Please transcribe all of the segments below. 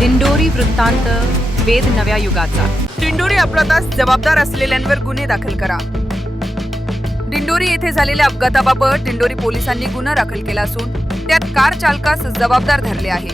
दिंडोरी वृत्तांत वेद नव्या युगाचा. दिंडोरी अपघातास जबाबदार असलेल्यांवर गुन्हे दाखल करा. दिंडोरी येथे झालेल्या अपघाताबाबत दिंडोरी पोलिसांनी गुन्हा दाखल केला असून त्यात कार चालकास जबाबदार धरले आहे.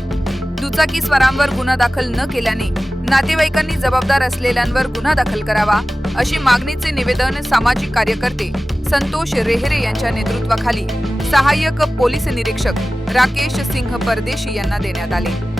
दुचाकी स्वारांवर गुन्हा दाखल न केल्याने नातेवाईकांनी जबाबदार असलेल्यांवर गुन्हा दाखल करावा अशी मागणीचे निवेदन सामाजिक कार्यकर्ते संतोष रेहरे यांच्या नेतृत्वाखाली सहाय्यक पोलीस निरीक्षक राकेश सिंह परदेशी यांना देण्यात आले.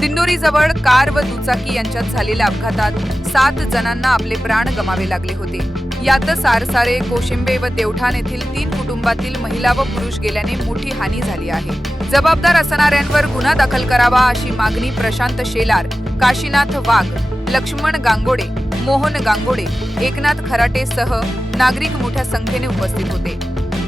दिंडोरीजवळ कार व दुचाकी यांच्यात झालेल्या अपघातात सात जणांना आपले प्राण गमावे लागले होते. यात सारसारे कोशिंबे व देवठाण येथील तीन कुटुंबातील महिला व पुरुष गेल्याने मोठी हानी झाली आहे. जबाबदार असणाऱ्यांवर गुन्हा दाखल करावा अशी मागणी प्रशांत शेलार काशीनाथ वाघ लक्ष्मण गांगोडे मोहन गांगोडे एकनाथ खराटेसह नागरिक मोठ्या संख्येने उपस्थित होते.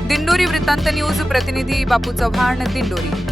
दिंडोरी वृत्तांत न्यूज प्रतिनिधी बापू चव्हाण दिंडोरी.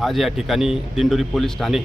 आज या ठिकाणी दिंडोरी पोलीस ठाणे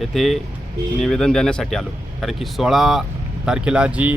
येथे निवेदन देण्यासाठी आलो. कारण की सोळा तारखेला जी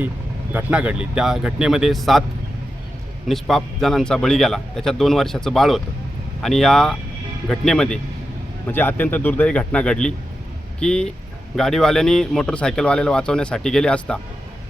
घटना घडली त्या घटनेमध्ये सात निष्पाप जणांचा बळी गेला. त्याच्यात दोन वर्षाचं बाळ होतं. आणि या घटनेमध्ये म्हणजे अत्यंत दुर्दैवी घटना घडली की गाडीवाल्यानी मोटरसायकलवाल्याला वाचवण्यासाठी गेले असता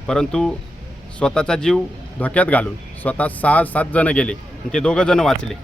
परंतु स्वतःचा जीव धोक्यात घालून स्वतः सहा सात जणं गेले आणि ते दोघं जणं वाचले.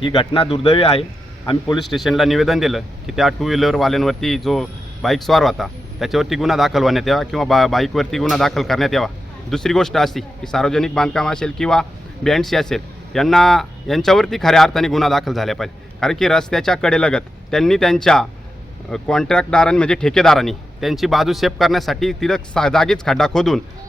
ही घटना दुर्दैवी आहे. आम्ही पोलीस स्टेशनला निवेदन दिलं की त्या टू व्हीलरवाल्यांवरती जो बाईक स्वार होता त्याच्यावरती गुन्हा दाखल होण्यात यावा किंवा बा बाईकवरती गुन्हा दाखल करण्यात यावा. दुसरी गोष्ट अशी की सार्वजनिक बांधकाम असेल किंवा बँडसी असेल यांना यांच्यावरती खऱ्या अर्थाने गुन्हा दाखल झाला पाहिजे. कारण की रस्त्याच्या कडेलगत त्यांनी त्यांच्या कॉन्ट्रॅक्टदारांनी म्हणजे ठेकेदारांनी त्यांची बाजू सेफ करण्यासाठी तिथं सा जागीच खड्डा खोदून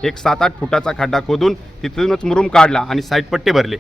एक सात आठ फुटाचा खड्डा खोदून तिथूनच मुरुम काढला आणि साईडपट्टे भरले.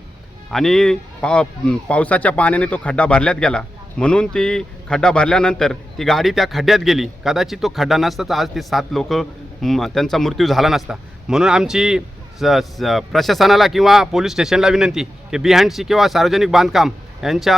आणि पा पावसाच्या पाण्याने तो खड्डा भरल्यात गेला. म्हणून ती खड्डा भरल्यानंतर ती गाडी त्या खड्ड्यात गेली. कदाचित तो खड्डा नसताच आज ती सात लोक त्यांचा मृत्यू झाला नसता. म्हणून आमची स स प्रशासनाला किंवा पोलीस स्टेशनला विनंती की बिहांडची किंवा सार्वजनिक बांधकाम यांच्या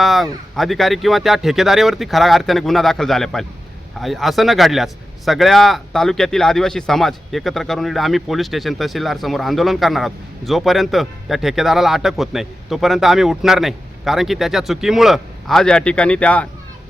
अधिकारी किंवा त्या ठेकेदारीवरती खऱ्या अर्थाने गुन्हा दाखल झाला पाहिजे. असं न घडल्यास सगळ्या तालुक्यातील आदिवासी समाज एकत्र करून इकडे आम्ही पोलीस स्टेशन तहसीलदारसमोर आंदोलन करणार आहोत. जोपर्यंत त्या ठेकेदाराला अटक होत नाही तोपर्यंत आम्ही उठणार नाही. कारण की त्याच्या चुकीमुळं आज या ठिकाणी त्या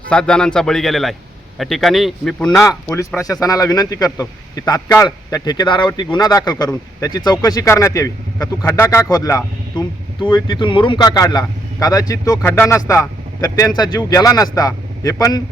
सात जणांचा बळी गेलेला आहे. या ठिकाणी मी पुन्हा पोलीस प्रशासनाला विनंती करतो की तात्काळ त्या ठेकेदारावरती गुन्हा दाखल करून त्याची चौकशी करण्यात यावी. का तू खड्डा का खोदला? तू तू तिथून मुरुम का काढला? कदाचित तो खड्डा नसता तर त्यांचा जीव गेला नसता. हे पण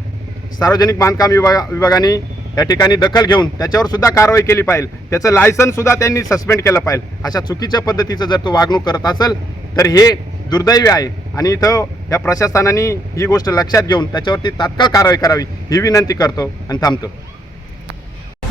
सार्वजनिक बांधकाम विभागा विभागाने या ठिकाणी दखल घेऊन त्याच्यावर सुद्धा कारवाई केली पाहिजे त्याचं लायसन्स सुद्धा त्यांनी सस्पेंड केलं पाहिजे अशा चुकीच्या पद्धतीचं जर तो वागणूक करत असेल तर हे दुर्दैवी आहे. आणि इथं या प्रशासनाने ही गोष्ट लक्षात घेऊन त्याच्यावरती तात्काळ कारवाई करावी ही विनंती करतो आणि थांबतो.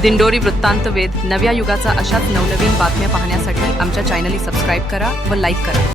दिंडोरी वृत्तांत वेद नव्या युगाचा अशाच नवनवीन बातम्या पाहण्यासाठी आमच्या चॅनली सबस्क्राईब करा व लाईक करा.